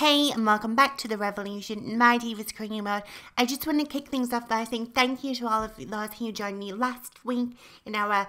Hey, and welcome back to the RevELLEution, my Divas Career Mode. I just want to kick things off by saying thank you to all of those who joined me last week in our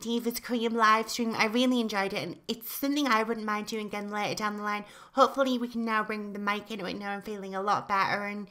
Divas Career live stream. I really enjoyed it, and it's something I wouldn't mind doing again later down the line. Hopefully, we can now bring the mic into it now. I'm feeling a lot better, and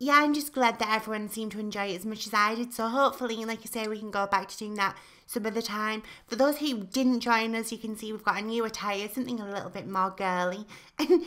yeah, I'm just glad that everyone seemed to enjoy it as much as I did. So hopefully, like I say, we can go back to doing that some other time. For those who didn't join us, you can see we've got a new attire, something a little bit more girly. And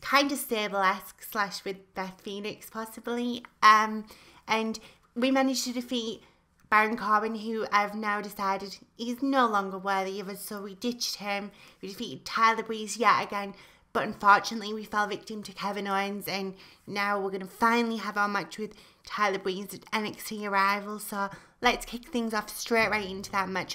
kind of stable-esque slash with Beth Phoenix possibly. Um, and we managed to defeat Baron Corbin, who I've now decided is no longer worthy of us, so we ditched him. We defeated Tyler Breeze yet again, but unfortunately we fell victim to Kevin Owens, and now we're going to finally have our match with Tyler Breeze at NXT Arrival, so let's kick things off straight right into that match.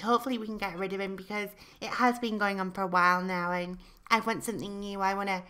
Hopefully we can get rid of him because it has been going on for a while now, and I want something new. I want to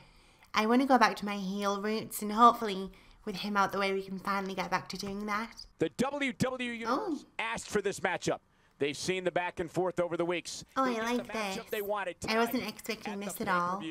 I want to go back to my heel roots and hopefully with him out the way we can finally get back to doing that. The WWE oh. asked for this matchup. They've seen the back and forth over the weeks. Oh, I like this. They wanted I wasn't expecting this at all.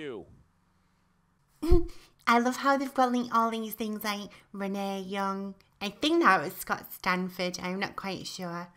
I love how they've got like all these things like Renee Young. I think that was Scott Stanford. I'm not quite sure.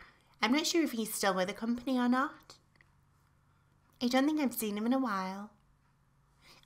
I'm not sure if he's still with the company or not. I don't think I've seen him in a while.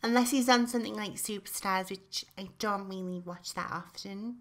Unless he's done something like Superstars, which I don't really watch that often,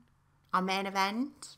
or Main Event.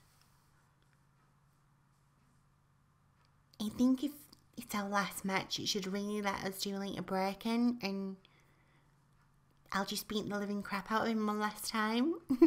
I think if it's our last match, it should really let us do like a break in and I'll just beat the living crap out of him one last time.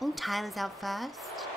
oh, Tyler's out first.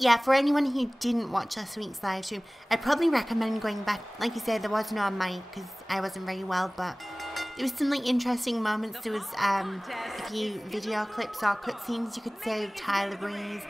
Yeah, for anyone who didn't watch last week's live stream, I'd probably recommend going back. Like you said, there was no mic because I wasn't very well, but there was some like interesting moments. There was um, a few video clips or cutscenes, you could say, of Tyler Breeze.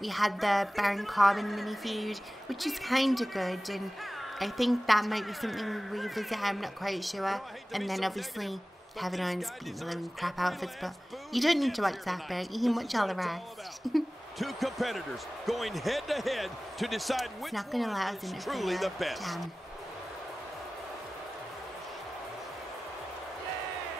We had the Baron Corbin mini feud, which is kind of good, and I think that might be something we revisit. I'm not quite sure. And then obviously. Kevin Owens beating the crap out of us, but you don't need to watch that bit. You can watch all the rest. Two competitors going head to head to decide which not gonna allow is truly the best.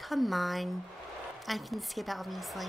Come on. I can skip it obviously,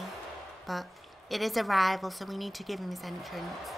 but it is a rival, so we need to give him his entrance.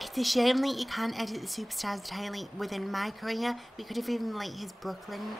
It's a shame that you can't edit the superstars entirely within my career. We could have even like his Brooklyn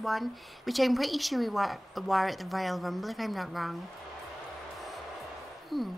one, which I'm pretty sure we wore at the Royal Rumble, if I'm not wrong. Hmm.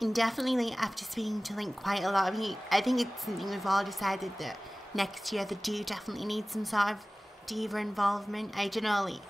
And definitely after speaking to like quite a lot of you, I think it's something we've all decided that next year they do definitely need some sort of diva involvement. I don't know, like,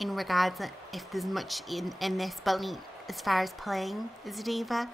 in regards if there's much in, in this, but like, as far as playing as a diva,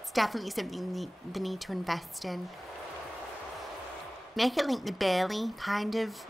it's definitely something they, they need to invest in make it like the Bayley kind of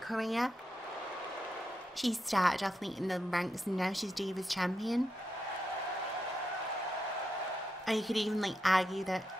career. She started off like in the ranks and now she's Divas champion. Or you could even like argue that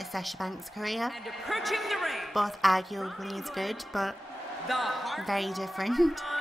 it's Sasha Banks' career. Both arguably is good, but very different.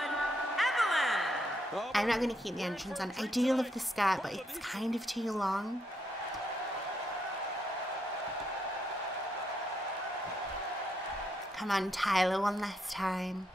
I'm not going to keep the entrance on. I do love the skirt, but it's kind of too long. Come on, Tyler, one last time.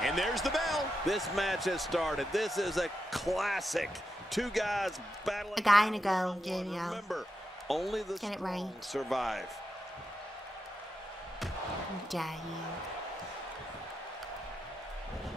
And there's the bell. This match has started. This is a classic. Two guys battling. A guy and a girl, JBL. Remember, only the Get it right. survive. Dare you.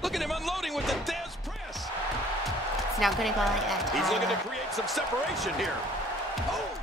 Look at him unloading with the Thesz press. It's not going to go like that. He's looking to create some separation here. Oh.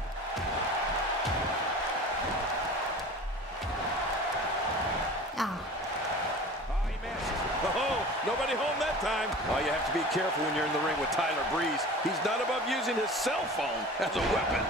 Nobody home that time. Oh, you have to be careful when you're in the ring with Tyler Breeze. He's not above using his cell phone as a weapon.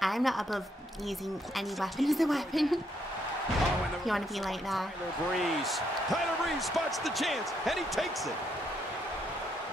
I'm not above using any weapon as a weapon. Oh, you want to be like that. Tyler Breeze. Tyler Breeze spots the chance, and he takes it.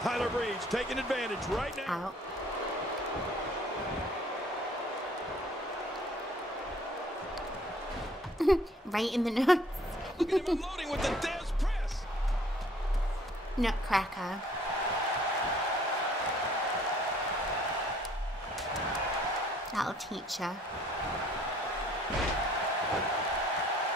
Tyler Breeze taking advantage right now. Out. right in the nuts. Look at him unloading with the Thesz press. Nutcracker. That'll teach her.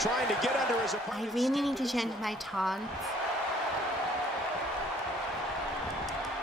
Trying to get under his I really need to change my taunts.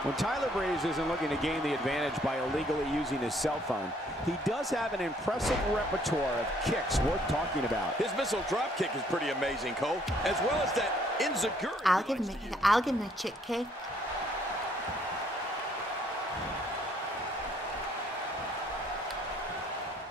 When Tyler Breeze isn't looking to gain the advantage by illegally using his cell phone, he does have an impressive repertoire of kicks worth talking about. His missile drop kick is pretty amazing, Cole, as well as that Enzuigiri. I'll give him a, I'll give him a chick kick.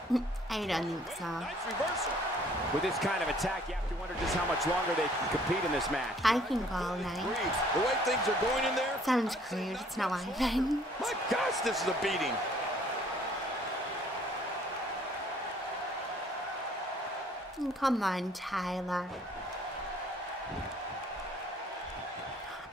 I don't think so. Nice reversal. With this kind of attack, you have to wonder just how much longer they can compete in this match. I can go all night. The way things are going in there, Sounds crude, it's not my thing. my gosh, this is a beating. Come on, Tyler.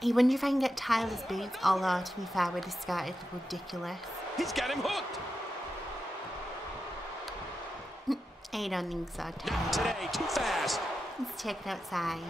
I wonder if I can get Tyler's boots, although to be fair with this skirt it's ridiculous. He's got him hooked. I don't think so, Tyler. Today, too fast. Let's take it outside.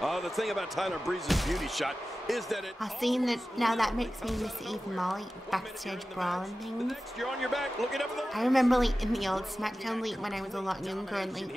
Uh, the thing about Tyler Breeze's beauty shot is that it. I've seen that now that makes me miss even more like backstage brawl and things. next, you're on your back, looking up the. I remember like in the old SmackDown like when I was a lot younger and like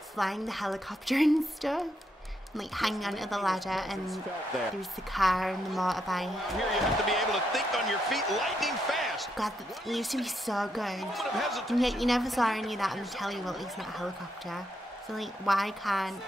flying the helicopter and stuff. And, like hanging onto the ladder and there was the car and the motorbike. Here you have to be able to think on your feet lightning fast. God, it used to be so good. Of. And yet you never saw any of that on the telly, well at least not a helicopter. So like why can't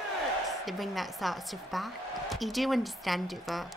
they bring that sort of stuff back? You do understand it but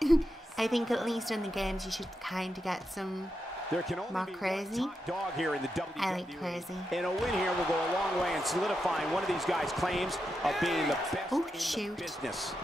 I think at least in the games you should kinda get some There can only More crazy? dog here in the WWE. I like crazy. And a win here will go a long way in solidifying one of these guys' claims of being the best Oh, in shoot. the business.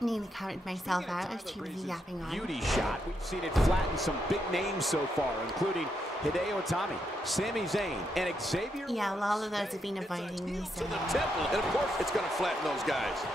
Nearly counted myself out. I was yapping on. Beauty shot. We've seen it flatten some big names so far, including Hideo Itami, Sami Zayn, and Xavier. Yeah, well, all of those have been avoiding me, so To the temple, and of course it's going to flatten those guys.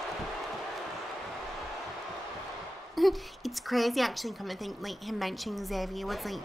it's crazy actually come to think like him mentioning Xavier was like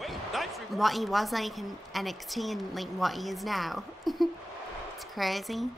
what he was like in NXT and like what he is now. it's crazy.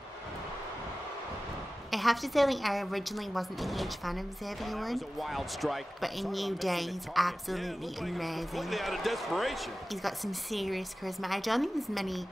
I have to say like I originally wasn't a huge fan of Xavier That Wood, was a wild strike. but in New Day he's absolutely amazing. Out of desperation. He's got some serious charisma. I don't think there's many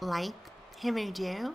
like him who do.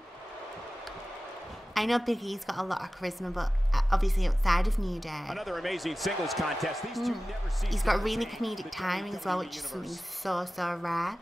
I know Big E's got a lot of charisma, but uh, obviously outside of New Day. Another amazing singles contest. These two never cease Hmm. He's got really comedic timing as well, which is something so, so rare.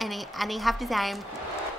And I and I have to say I'm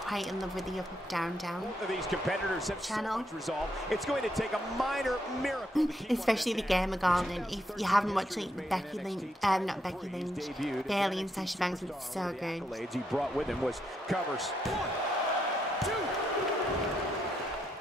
quite in love with the up down down. These competitors have Channel. so resolve. It's going to take a minor miracle Especially the of game of Gauntlet. If you haven't watched like Becky Lynch, um, not Becky Lynch, Bayley and Sasha Banks, it's so good. he brought with him was covers.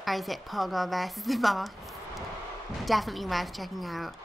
Or is it Pogo versus the Boss? Definitely worth checking out.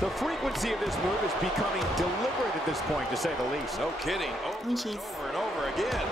The frequency of this move is becoming deliberate at this point, to say the least. No kidding. Over, Oh, oh jeez. over and over again.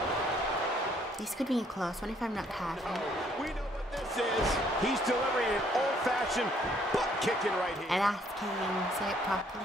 This could be a close one if I'm not careful. We know what this is. He's delivering an old-fashioned butt kicking right here. And asking him say it properly.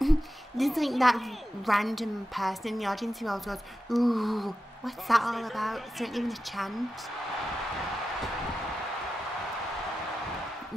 There's like that random person in the audience who always goes, Ooh, what's that all about? It's not even a chant.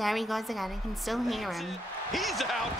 There he goes again, I can still hear him. He's out.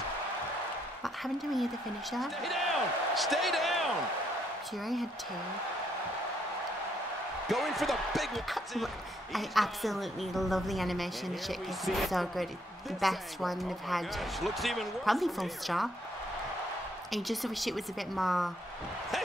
What happened to me at the finisher? Stay down. Stay down. Sure, I had two. Going for the big one. I absolutely love the animation. The shit kick is so good. It's the best one they've had. Even worse. Probably full stop. I just wish it was a bit more,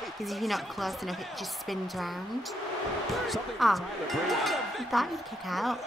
because if you're not close enough, it just spins around. Ah. Tyler I thought he'd kick out.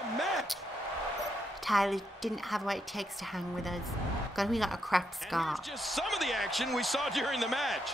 What. Tyler didn't have what it takes to hang with us. God, we got a crap And scar. here's just some of the action we saw during the match.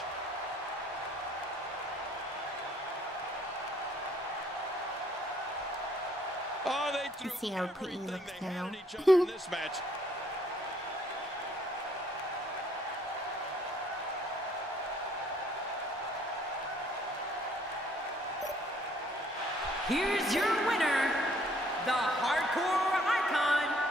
Oh, they threw see how pretty he everything looks they now. at each other in this match. Here's your winner, the hardcore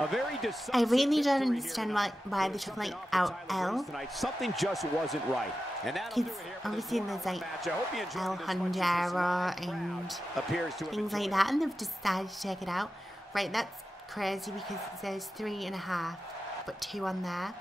I really don't understand why, why they There's took like something off for out L. Something just wasn't right. And that'll do Kids, it here obviously there's like match. I hope you enjoyed El it as much as the Honjara Slavonic and crowd appears to have things like that, and they've decided to take it out. Right, that's crazy because it says three and a half, but two on there.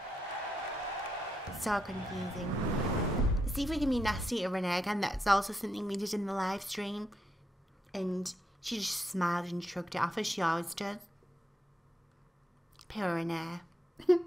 So confusing. Let's see if we can be nasty to Renee again. That's also something we did in the live stream. And she just smiled and shrugged it off as she always does. Renee.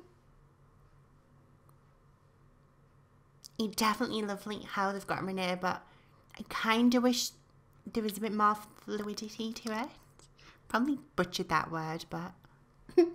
It's definitely lovely how they've got Renee, but I kind of wish there was a bit more fluidity to it. Probably butchered that word, but.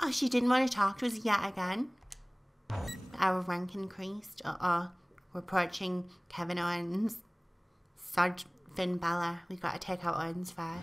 oh, she didn't want to talk to us yet again. Our rank increased. Uh oh. We're approaching Kevin Owens. Sod Finn Balor. we got to take out Owens first.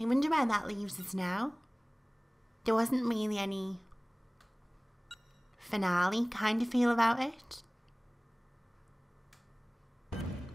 I wonder where that leaves us now. There wasn't really any finale kind of feel about it.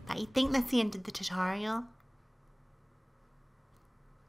I think that's the end of the tutorial.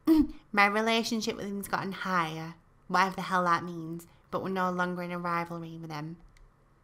My relationship with him's gotten higher, whatever the hell that means, but we're no longer in a rivalry with him.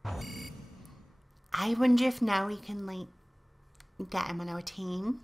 I wonder if now we can, like, get him on our team.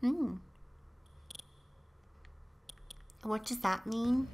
Hmm. What does that mean?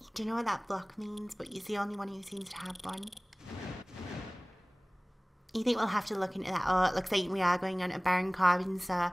I don't know what that block means, but he's the only one who seems to have one. You think we'll have to look into that? Oh, it looks like we are going on a Baron Corbin, so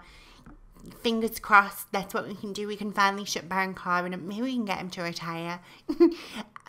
fingers crossed that's what we can do. We can finally shut Baron Corbin up. Maybe we can get him to retire.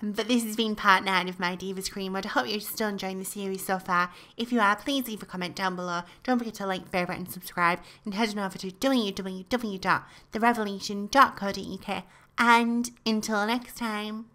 Um, but this has been part 9 of my Divas Cream World. I hope you're still enjoying the series so far. If you are, please leave a comment down below. Don't forget to like, favourite and subscribe. And head on over to www.therevolution.co.uk. And until next time.